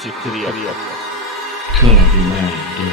知ってるよ。カナビないで。